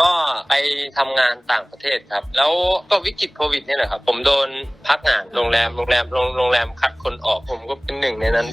ก็ไปทำงานต่างประเทศครับ แล้วก็วิกฤตโควิดนี่แหละครับ ผมโดนพักงานโรงแรมโรงแรมโรงโรงแรมคัดคนออกผมก็เป็นหนึ่งในนั้น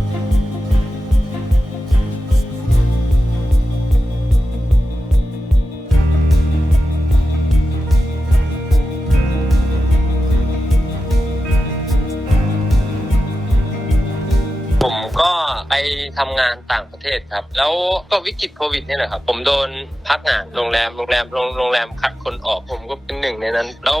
ก็ไปทำงานต่างประเทศครับ แล้วก็วิกฤตโควิดนี่แหละครับ ผมโดนพักงานโรงแรมโรงแรมโรงโรงแรมคัดคนออกผมก็เป็นหนึ่งในนั้น แล้ว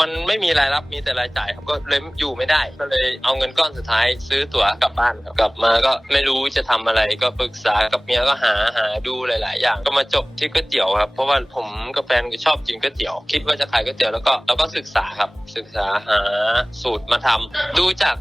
มันไม่มีรายรับมีแต่รายจ่ายครับก็เลยอยู่ไม่ได้ ก็เลยเอาเงินก้อนสุดท้ายซื้อตั๋วกลับบ้านครับกลับมาก็ไม่รู้จะทำอะไรก็ปรึกษากับเมียก็หาหาดูหลาย ๆ อย่าง ก็มาจบที่ก๋วยเตี๋ยวครับ เพราะว่าผมกับแฟนก็ชอบกินก๋วยเตี๋ยว คิดว่าจะขายก๋วยเตี๋ยวแล้วก็เราก็ศึกษาครับศึกษาหาสูตรมาทำดูจาก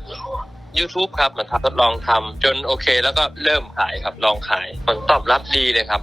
YouTube ครับมาทำทดลองทำจนโอเค แล้วก็เริ่มขายครับลองขายผลตอบรับดีเลยครับ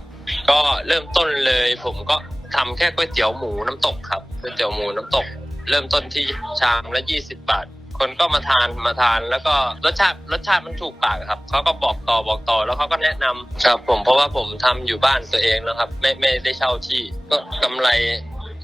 ก็เริ่มต้นเลยผมก็ทำแค่ก๋วยเตี๋ยวหมูน้ำตกครับก๋วยเตี๋ยวหมูน้ำตก เริ่มต้นที่ชามละยี่สิบบาท คนก็มาทานมาทานแล้วก็รสชาติรสชาติมันถูกปากครับเขาก็บอกต่อบอกต่อแล้วเขาก็แนะนำครับผมเพราะว่าผมทำอยู่บ้านตัวเองนะครับ ไม่ไม่ได้เช่าที่ ก็กำไร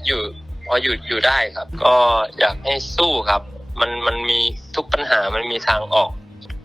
อยู่พออยู่อยู่ได้ครับ ก็อยากให้สู้ครับ มันมันมีทุกปัญหามันมีทางออก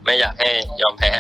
ไม่อยากให้ยอมแพ้